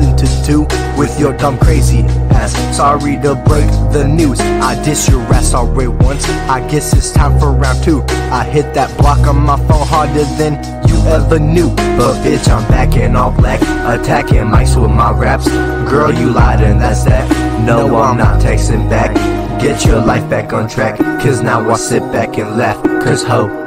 nothing to do with your dumb crazy ass. Sorry to break the news. I diss your ass already once. I guess it's time for round two. I hit that block on my phone harder than you ever knew. But bitch, I'm back in all black, attacking mics with my raps. Girl, you lied and that's that. No, I'm not texting back. Get your life back on track, cause now I sit back and laugh. Cause ho,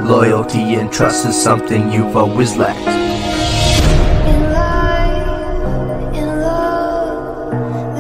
loyalty and trust is something you've always lacked.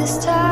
this time.